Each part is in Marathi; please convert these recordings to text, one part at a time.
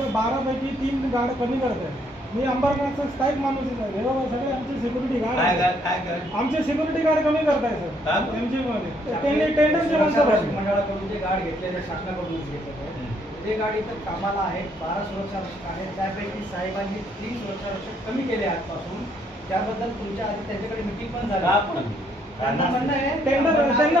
आमच्या बारापैकी तीन गाड्या कमी करत आहे मी अंबरनाथचा स्थायिक माणूस आहे हे बाबा सगळे आमचे सिक्युरिटी गार्ड काय आहेत. काय काय काय आमचे सिक्युरिटी गार्ड कमी करताय सर? एमजी मध्ये. त्यांनी टेंडरचे रक्षक मंडळाकडून जे गार्ड घेतलेले शासनाकडूनच घेतलेले ते गार्ड इथं कामाला आहेत बारा सुरक्षा रक्षक आहेत. त्यापैकी साहेबांनी तीन सुरक्षा रक्षक कमी केले आजपासून. त्याबद्दल तुमच्या आता त्यांच्याकडे मिटिंग पण झाली. पण? त्यांना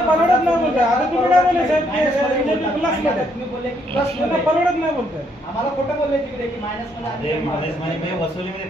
परवडत नाही बोलतोय आता तुम्ही काय बोलले साहेबमध्ये बीजेपी. प्लसमध्ये प्लसमध्ये परवडत नाही बोलतोय आम्हाला खोटं बोलले तिकडे की मायनसमध्ये.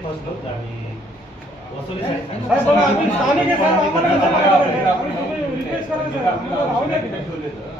फसलो वसुली साहेब बघा आम्ही स्थानिक आहे साहेब आम्हाला कसं मारायला पाहिजे? आम्ही तुम्ही रिक्वेस्ट करा साहेब आम्हाला राहू द्या तिथे.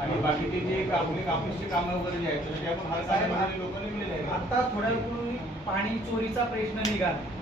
आणि बाकीचे जे आपले ऑफिसचे कामं वगैरे जे आहेत ते आपण लोकांनी दिलेले आहेत. आता थोड्या पाणी चोरीचा प्रश्न निघाला.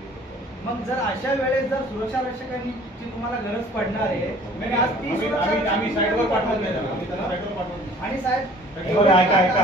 मग जर अशा वेळेस जर सुरक्षा रक्षकांची तुम्हाला गरज पडणार आहे मग आज ती सुरक्षा आम्ही- साईडवर पाठवत नाही त्याला. आम्ही त्याला साईडवर पाठवत. आणि साहेब हे बघा, ऐका, ऐका.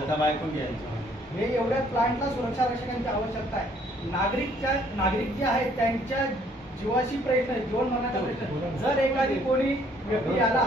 आता बायकून घ्यायचं हे एवढ्या प्लांटला सुरक्षा रक्षकांची आवश्यकता आहे नागरिकच्या नागरिक जे आहेत त्यांच्या जीवाशी प्रयत्न आहे, जीवन मरणाचा प्रश्न जर एखादी कोणी व्यक्ती आला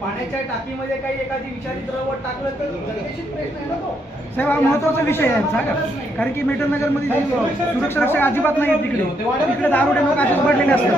पाण्याच्या टाकीमध्ये काही एखादी विषारी द्रव्य टाकलं तर गरजेशीर प्रश्न आहे ना तो. साहेब हा महत्त्वाचा विषय आहे सांगा कारण की मेटल नगरमध्ये सुरक्षा रक्षक अजिबात नाही तिकडे. तिकडे दारुडे लोक असेच पडलेले असतात.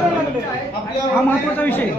हा महत्त्वाचा विषय आहे.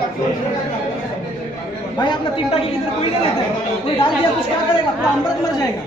भाई अपना तीन टाकी किधर कोई नहीं देता है कोई डाल दिया कुछ क्या करेगा पूरा अमृत मर जाएगा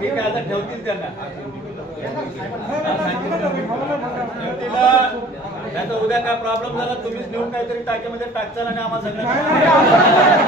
ठीक आहे आता ठेवतील त्यांना. तर उद्या काय प्रॉब्लेम झाला तुम्हीच नेऊन काहीतरी टाकीमध्ये टाकचाल आणि आम्हाला सगळं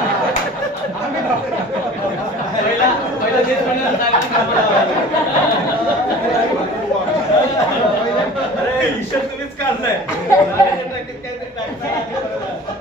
अरे हिशोब तुम्हीच काढलाय टाकीत काहीतरी टाकचाल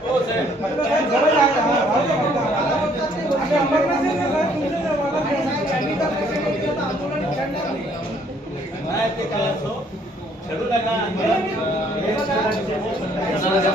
हो साहेब आम्ही अंबरनाथचे नाही साहेब, तुमचे जे वाला आहे. आंदोलन छेडणार नाही नाही ते काय असो छेडू नका ठेवतात ना ते संपतात. साहेब बोलले ना. सावंगे साहेब आहे. घराजवळ तुम्ही इकडे येते काय? हो, सावंगे साहेब. जरा बघा.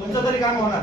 तुमचं तरी काम होणार.